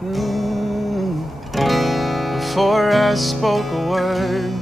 Mm. Before I spoke a word,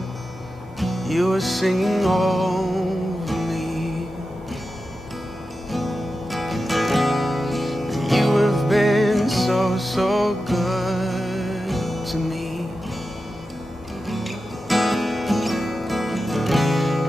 you were singing over me. You have been so, so good to me.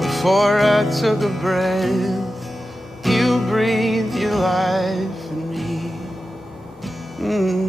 Before I took a breath, you breathed your life in me. Mm.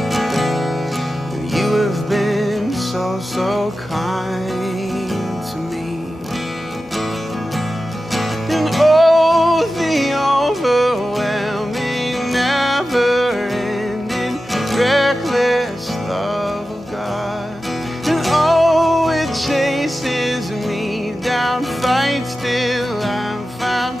Down, fights till I'm found,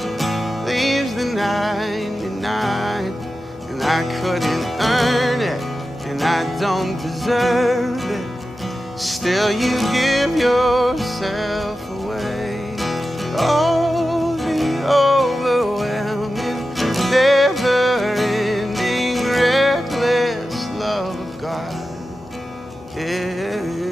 leaves the 99, and I couldn't earn it and I don't deserve it. Still, you give yourself away.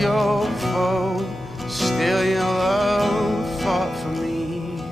Your foe, still your love fought for me.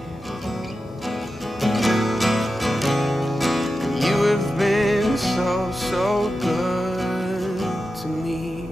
You have been so, so good to me.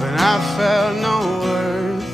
When I felt no worth,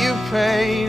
you paid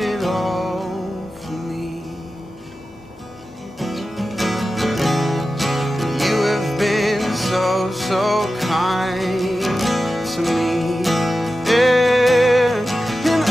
so, kind to me. Yeah. And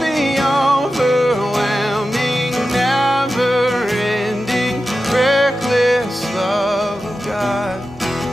the overwhelming, never ending, reckless love of God.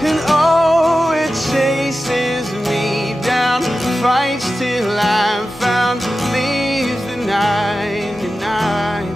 And oh, it chases me down, fights till I'm found, leaves the 99.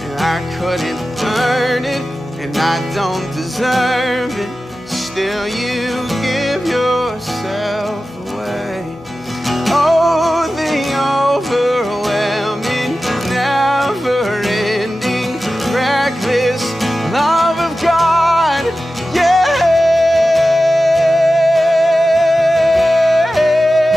And I couldn't earn it, and I don't deserve it. Still, you give yourself away.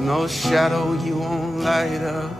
No shadow you won't light up,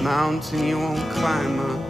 mountain you won't climb up,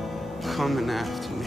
coming after me.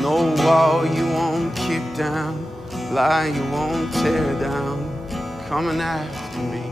No wall you won't kick down, lie you won't tear down, coming after me.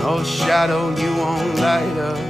No shadow you won't light up,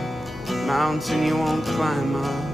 mountain you won't climb up,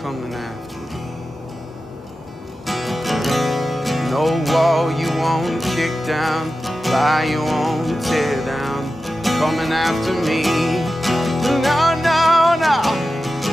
coming after me. No wall you won't kick down, lie you won't tear down, coming after me. No, no, no,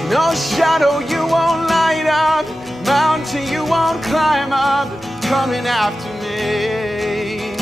no shadow you won't light up, mountain you won't climb up, coming after me.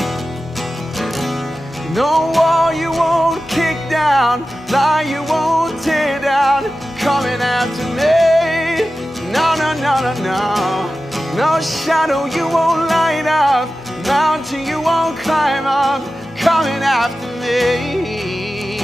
No wall you won't kick down, lie you won't tear down, coming after me. No, no, no, no, no. No shadow you won't light up, mountain you won't climb up, coming after me.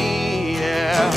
Yeah.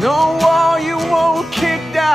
No wall you won't kick down,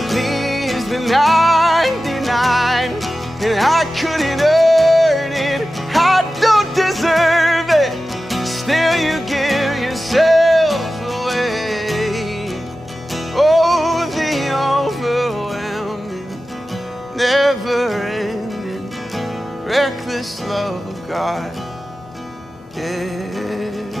reckless